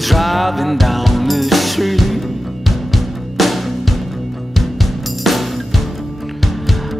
driving down the street.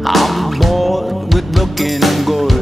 I'm bored with looking good.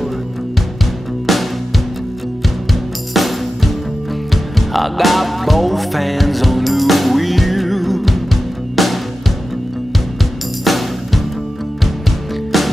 I got both hands on the wheel.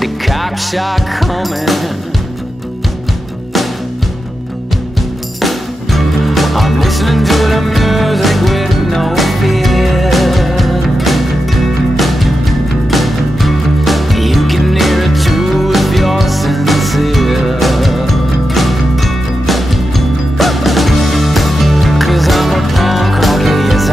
The cops are coming.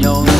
Your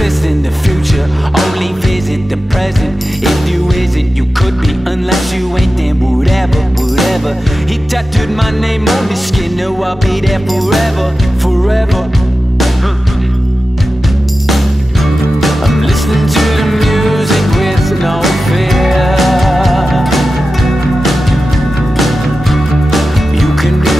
exist in the future, only visit the present. If you isn't, you could be, unless you ain't, then whatever, whatever. He tattooed my name on his skin, no, I'll be there forever, forever.